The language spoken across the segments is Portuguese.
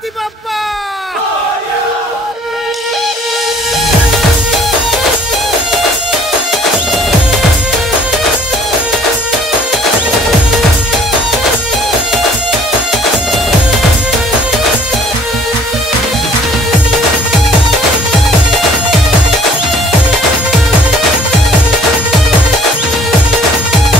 de papai!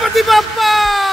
Chapa de Papai!